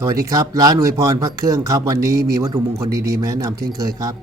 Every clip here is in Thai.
สวัสดีครับ ร้านอวยพรพระเครื่องครับ วันนี้มีวัตถุมงคลดีๆแนะนำเช่นเคยครับ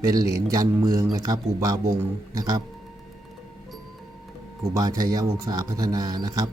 เป็นเหรียญยันเมืองนะครับปูบาบงนะครับปูบาชัยยวงศาพัฒนานะครับ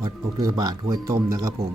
วัดพระพุทธบาทห้วยต้มนะครับผม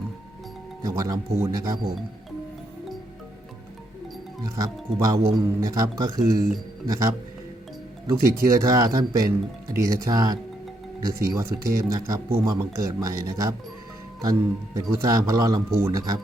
จังหวัดลำพูนนะครับผมนะครับครูบาวงนะครับก็คือนะครับ ลูกศิษย์เชื่อถ้าท่านเป็นอดีตชาติหรือศีวสุเทพนะครับ ผู้มาบังเกิดใหม่นะครับ ท่านเป็นผู้สร้างพระรอดลำพูนนะครับ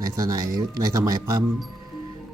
ในสมัยในสมัยพระ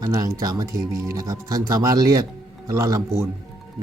พระนางจามเทวีนะครับ ท่านสามารถเรียกพระรอดลำพูน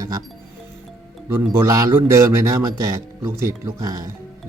นะครับ รุ่นโบราณรุ่นเดิมเลยนะมาแจกลูกศิษย์ลูกหา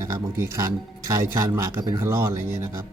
นะครับบางทีคานคายชานหมากก็เป็นพระรอดอะไรเงี้ยนะครับ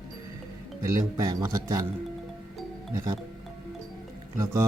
เป็นเรื่องแปลกมหัศจรรย์นะครับ แล้วก็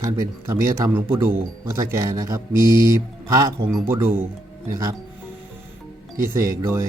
ท่านเป็นธรรมิยธรรมหลวงปู่ดูวัดสแกนะครับ มีพระของหลวงปู่ดูนะครับ ที่เสกโดย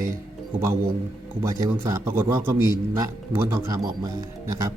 ครูบาวงครูบาใจวงศาปรากฏว่าก็มีณม้วนทองคำออกมานะครับ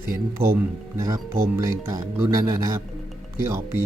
เสียนพรมนะครับพรมอะไรต่างรุ่นนั้นนะครับ ที่ออกปี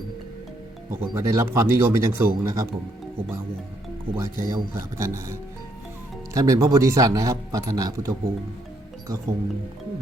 2540 ปรากฏว่าได้รับความนิยมเป็นอย่างสูงนะครับ ผมครูบาวงครูบาชัยวงศาพัฒนา ท่านเป็นพระโพธิสัตว์นะครับปรารถนาพุทธภูมิก็คง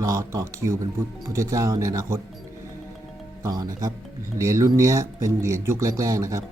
รอต่อคิวเป็นพุทธเจ้าในอนาคตต่อนะครับ เหรียญรุ่นนี้เป็นเหรียญยุคแรก ๆ นะครับ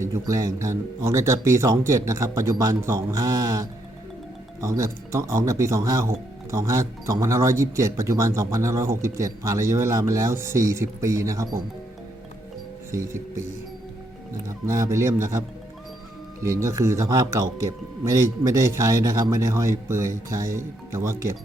เป็นยุคแรกท่าน ออกแต่ปี 27 นะครับ ปัจจุบัน 25 ออกแต่ต้องออกแต่ปี 256 25 2527 ปัจจุบัน 2567 ผ่านระยะเวลามาแล้ว 40 ปีนะครับผม 40 ปีนะครับ หน้าไปเลี่ยมนะครับ เหรียญก็คือสภาพเก่าเก็บ ไม่ได้ไม่ได้ใช้นะครับ ไม่ได้ห้อยเปลือยใช้ แต่ว่าเก็บ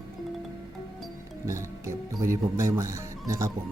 นะเก็บพอดีผมได้มานะครับผม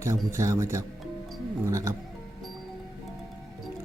เจ้าบูชามาจากนะครับ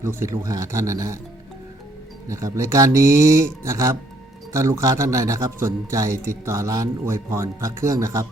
ลูกศิษย์ลูกหาท่านนะนะนะครับรายการนี้นะครับถ้านลูกค้าท่านใดนะครับ สนใจติดต่อร้านอวยพรพระเครื่องนะครับ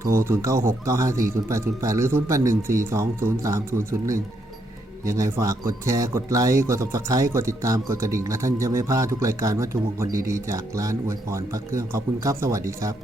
โทร 0 9 6 9 5 4 0 8 0 8 หรือ 0 8 1 4 2 0 3 0 0 1 ยังไงฝากกดแชร์ กดไลค์ กด subscribe กดติดตาม กดกระดิ่ง และท่านจะไม่พลาดทุกรายการวัตถุมงคลดีๆ จากร้านอวยพรพระเครื่อง ขอบคุณครับ สวัสดีครับ